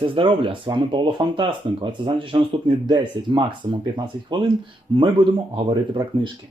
Щастя, здоров'я! З вами Павло Фантастенко. А це значить, що наступні 10, максимум 15 хвилин ми будемо говорити про книжки.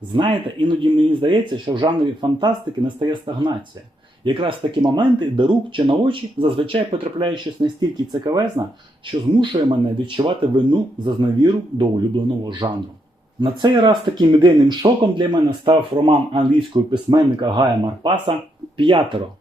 Знаєте, іноді мені здається, що в жанрі фантастики настає стагнація. Якраз такі моменти до рук чи на очі зазвичай потрапляє щось настільки цікавезне, що змушує мене відчувати вину за зневіру до улюбленого жанру. На цей раз таким ідейним шоком для мене став роман англійського письменника Гая Марпаса П'ятеро.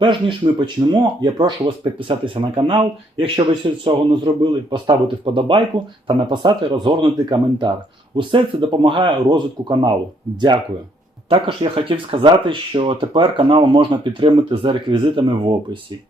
Перш ніж ми почнемо, я прошу вас підписатися на канал, якщо ви цього не зробили, поставити вподобайку та написати розгорнутий коментар. Усе це допомагає розвитку каналу. Дякую. Також я хотів сказати, що тепер канал можна підтримати за реквізитами в описі.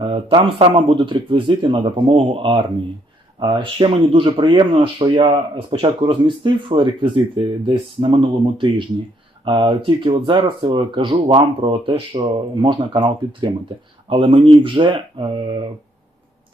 Е, Там саме будуть реквізити на допомогу армії. А ще мені дуже приємно, що я спочатку розмістив реквізити десь на минулому тижні. Тільки от зараз е, кажу вам про те, що можна канал підтримати. Але мені вже е,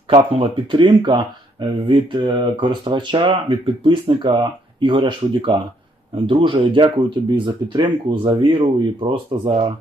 капнула підтримка е, від користувача, від підписника Ігоря Швидюка. Друже, дякую тобі за підтримку, за віру і просто за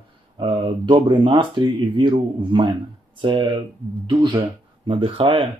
добрий настрій і віру в мене. Це дуже надихає.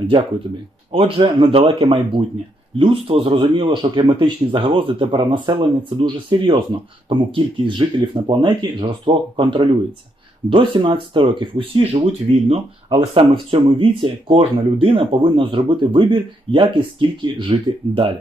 Дякую тобі. Отже, недалеке майбутнє. Людство зрозуміло, що кліматичні загрози та перенаселення це дуже серйозно, тому кількість жителів на планеті жорстоко контролюється. До 17 років усі живуть вільно, але саме в цьому віці кожна людина повинна зробити вибір, як і скільки жити далі.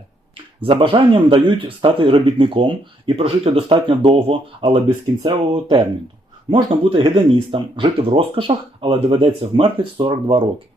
За бажанням дають стати робітником і прожити достатньо довго, але без кінцевого терміну. Можна бути гедоністом, жити в розкошах, але доведеться вмерти в 42 роки.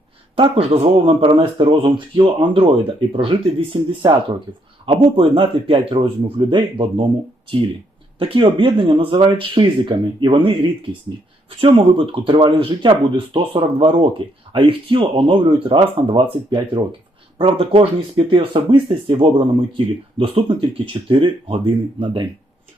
Також дозволено перенести розум в тіло андроїда і прожити 80 років, або поєднати 5 розумів людей в одному тілі. Такі об'єднання називають шизиками, і вони рідкісні. В цьому випадку тривалість життя буде 142 роки, а їх тіло оновлюють раз на 25 років. Правда, кожній з п'яти особистостей в обраному тілі доступно тільки 4 години на день.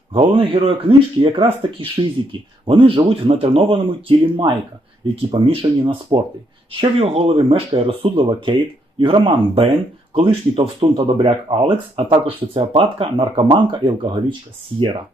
Головний герой книжки якраз такі шизики. Вони живуть в натренованому тілі Майка, які помішані на спорті. Ще в його голові мешкає розсудлива Кейт, ігроман Бен, колишній товстун та добряк Алекс, а також соціопатка, наркоманка і алкоголічка С'єра.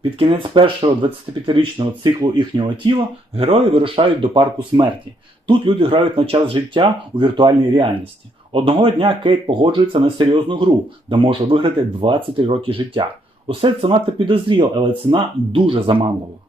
Під кінець першого 25-річного циклу їхнього тіла герої вирушають до парку смерті. Тут люди грають на час життя у віртуальній реальності. Одного дня Кейт погоджується на серйозну гру, де може виграти 23 роки життя. Усе це надто підозріло, але ціна дуже заманлива.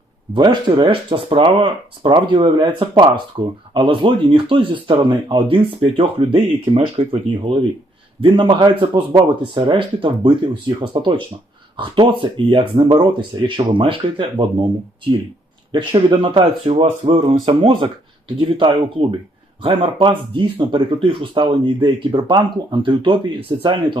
Врешті-решт, ця справа справді виявляється пасткою, але злодій не хтось зі сторони, а один з п'ятьох людей, які мешкають в одній голові. Він намагається позбавитися решти та вбити усіх остаточно. Хто це і як з ним боротися, якщо ви мешкаєте в одному тілі? Якщо від анотації у вас вивернувся мозок, тоді вітаю у клубі. Гаймар Пас дійсно перекрутив усталені ідеї кіберпанку, антиутопії, соціальної та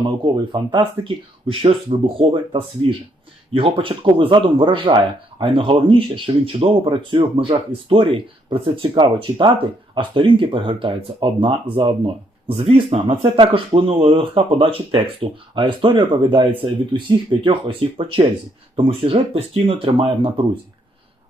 наукової фантастики у щось вибухове та свіже. Його початковий задум вражає, а й найголовніше, що він чудово працює в межах історії, про це цікаво читати, а сторінки перегортаються одна за одною. Звісно, на це також вплинула легка подача тексту, а історія оповідається від усіх п'ятьох осіб по черзі, тому сюжет постійно тримає в напрузі.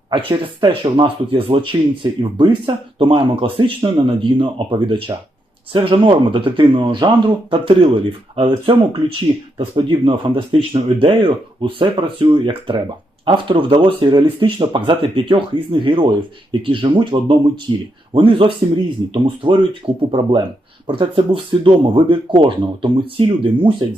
А через те, що в нас тут є злочинці і вбивця, то маємо класичного ненадійного оповідача. Це вже норма детективного жанру та трилерів, але в цьому ключі та з подібною фантастичною ідеєю усе працює як треба. Автору вдалося реалістично показати п'ятьох різних героїв, які живуть в одному тілі. Вони зовсім різні, тому створюють купу проблем. Проте це був свідомий вибір кожного, тому ці люди мусять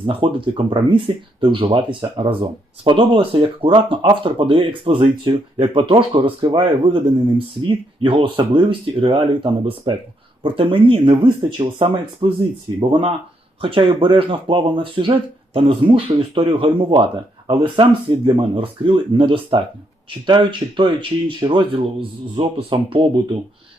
знаходити компроміси та вживатися разом. Сподобалося, як акуратно автор подає експозицію, як потрошку розкриває вигаданий ним світ, його особливості, реалії та небезпеку. Проте мені не вистачило саме експозиції, бо вона, хоча й обережно вплавана в сюжет, та не змушує історію гальмувати, але сам світ для мене розкрили недостатньо. Читаючи той чи інший розділ з, описом побуту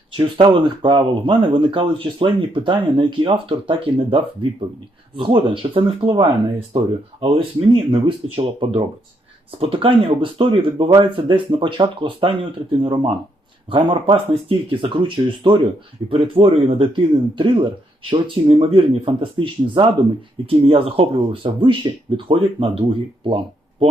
чи усталених правил, в мене виникали численні питання, на які автор так і не дав відповіді. Згоден, що це не впливає на історію, але ось мені не вистачило подробиць. Спотикання об історії відбувається десь на початку останньої третини роману. Гаймар Пас настільки закручує історію і перетворює на детективний трилер, що ці неймовірні фантастичні задуми, якими я захоплювався вище, відходять на другий план. По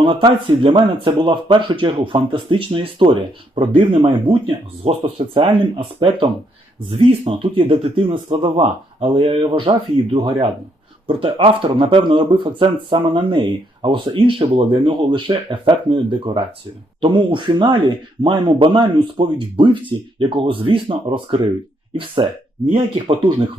анотації для мене це була в першу чергу фантастична історія про дивне майбутнє з гостросоціальним аспектом. Звісно, тут є детективна складова, але я вважав її другорядною. Проте автор, напевно, робив акцент саме на неї, а усе інше було для нього лише ефектною декорацією. Тому у фіналі маємо банальну сповідь вбивці, якого, звісно, розкриють. І все. Ніяких потужних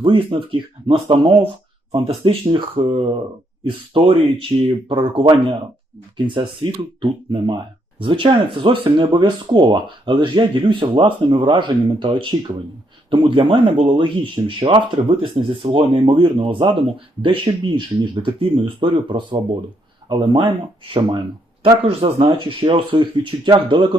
висновків, настанов, фантастичних е, історій чи пророкування кінця світу тут немає. Звичайно, це зовсім не обов'язково, але ж я ділюся власними враженнями та очікуваннями. Тому для мене було логічним, що автор витисне зі свого неймовірного задуму дещо більше, ніж детективну історію про свободу. Але маємо, що маємо. Також зазначу, що я у своїх відчуттях далеко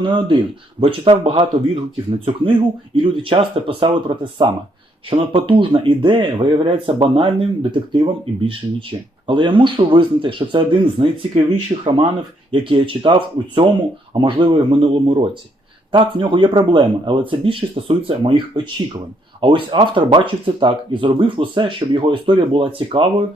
не один, бо читав багато відгуків на цю книгу, і люди часто писали про те саме, що надпотужна ідея виявляється банальним детективом і більше нічим. Але я мушу визнати, що це один з найцікавіших романів, які я читав у цьому, а можливо і в минулому році. Так, в нього є проблеми, але це більше стосується моїх очікувань. А ось автор бачив це так і зробив усе, щоб його історія була цікавою,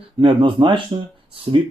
неоднозначною,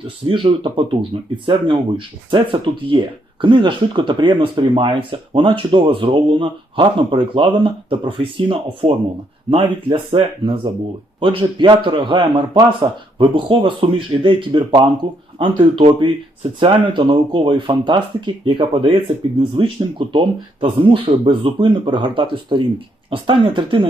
свіжою та потужною. І це в нього вийшло. Все це тут є. Книга швидко та приємно сприймається, вона чудово зроблена, гарно перекладена та професійно оформлена. Навіть для се не забули. Отже, п'ятеро Гая Марпаса вибухова суміш ідей кіберпанку, антиутопії, соціальної та наукової фантастики, яка подається під незвичним кутом та змушує беззупинно перегортати сторінки. Остання третина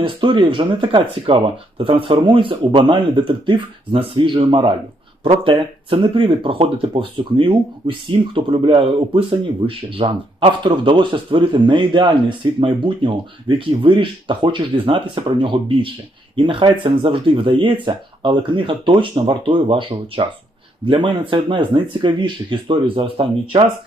історії вже не така цікава та трансформується у банальний детектив з несвіжою мораллю. Проте це не привід проходити повз цю книгу усім, хто полюбляє описані вище жанри. Автору вдалося створити не ідеальний світ майбутнього, в який виріш та хочеш дізнатися про нього більше. І нехай це не завжди вдається, але книга точно вартує вашого часу. Для мене це одна з найцікавіших історій за останній час,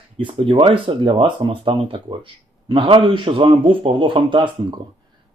і сподіваюся, для вас вона стане такою ж. Нагадую, що з вами був Павло Фантастенко.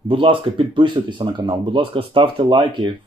Будь ласка, підписуйтеся на канал, будь ласка, ставте лайки,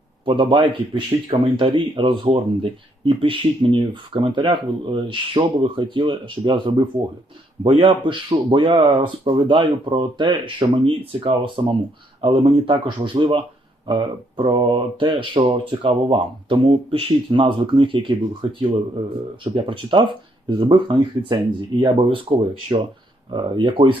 подобайки, пишіть коментарі розгорнуті. І пишіть мені в коментарях, е, що би ви хотіли, щоб я зробив огляд. Бо я пишу, бо я розповідаю про те, що мені цікаво самому. Але мені також важливо е, про те, що цікаво вам. Тому пишіть назви книг, які би ви хотіли, е, щоб я прочитав, і зробив на них рецензії. І я обов'язково, якщо е, якоїсь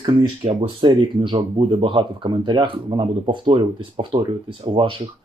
книжки або серії книжок буде багато в коментарях, вона буде повторюватись, повторюватись у ваших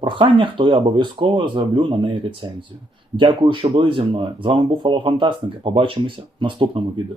проханнях, то я обов'язково зроблю на неї рецензію. Дякую, що були зі мною. З вами був Фало Фантастика. Побачимося в наступному відео.